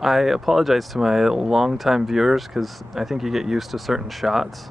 I apologize to my longtime viewers because I think you get used to certain shots,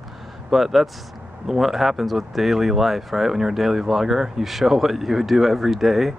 but that's what happens with daily life, right? When you're a daily vlogger, you show what you do every day,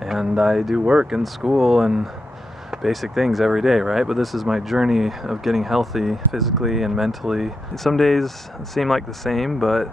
and I do work and school and basic things every day, right? But this is my journey of getting healthy physically and mentally. Some days seem like the same, but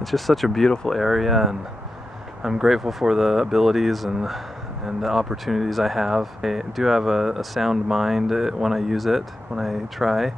it's just such a beautiful area and I'm grateful for the abilities and and the opportunities I have. I do have a, a sound mind uh, when I use it, when I try,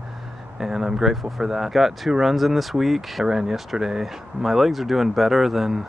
and I'm grateful for that. Got two runs in this week. I ran yesterday. My legs are doing better than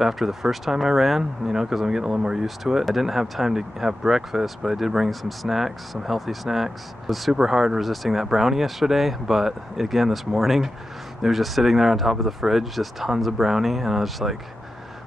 after the first time I ran, you know, because I'm getting a little more used to it. I didn't have time to have breakfast, but I did bring some snacks, some healthy snacks. It was super hard resisting that brownie yesterday, but again this morning, it was just sitting there on top of the fridge, just tons of brownie, and I was just like,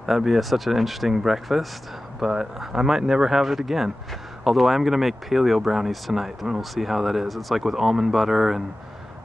that'd be a, such an interesting breakfast, but I might never have it again. Although I am gonna make paleo brownies tonight, and we'll see how that is. It's like with almond butter and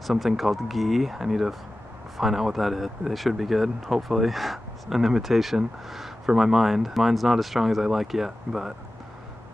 something called ghee. I need to find out what that is. They should be good, hopefully. an imitation for my mind. Mine's not as strong as I like yet, but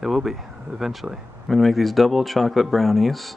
it will be eventually. I'm gonna make these double chocolate brownies.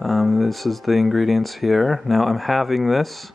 Um, this is the ingredients here. Now I'm having this,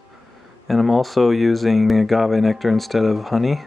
and I'm also using agave nectar instead of honey.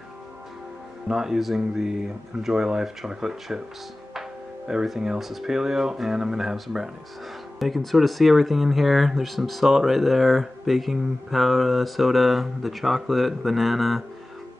Not using the Enjoy Life chocolate chips. Everything else is paleo, and I'm gonna have some brownies. You can sort of see everything in here. There's some salt right there, baking powder, soda, the chocolate, banana,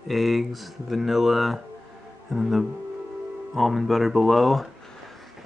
eggs, vanilla, and then the almond butter below.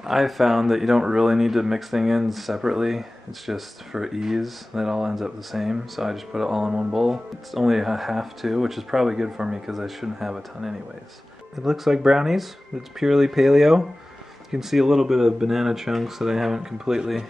I found that you don't really need to mix things in separately. It's just for ease that all ends up the same. So I just put it all in one bowl. It's only a half too, which is probably good for me because I shouldn't have a ton anyways. It looks like brownies. It's purely paleo. You can see a little bit of banana chunks that I haven't completely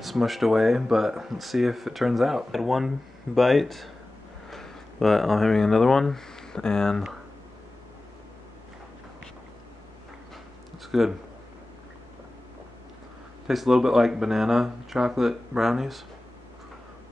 smushed away, but let's see if it turns out. I had one bite, but I'm having another one and it's good. Tastes a little bit like banana chocolate brownies,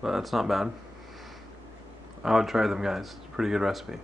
but that's not bad. I would try them guys, it's a pretty good recipe.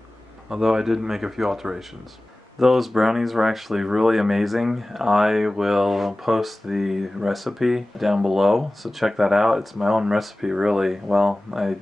Although I did make a few alterations. Those brownies were actually really amazing. I will post the recipe down below, so check that out. It's my own recipe really. Well, I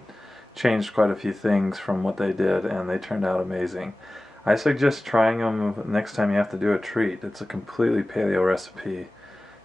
changed quite a few things from what they did and they turned out amazing. I suggest trying them next time you have to do a treat. It's a completely paleo recipe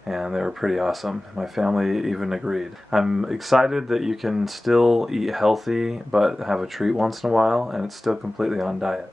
and they were pretty awesome. My family even agreed. I'm excited that you can still eat healthy but have a treat once in a while and it's still completely on diet.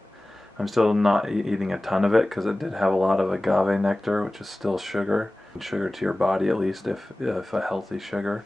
I'm still not e eating a ton of it because it did have a lot of agave nectar which is still sugar. Sugar to your body at least if, if a healthy sugar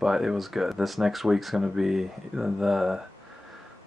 but it was good. This next week's going to be the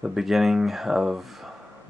the beginning of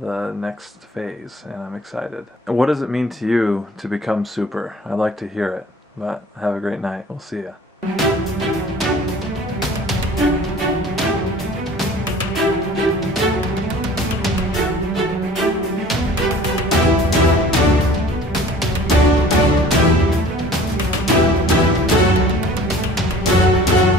the next phase and I'm excited. What does it mean to you to become super? I'd like to hear it. But have a great night. We'll see ya.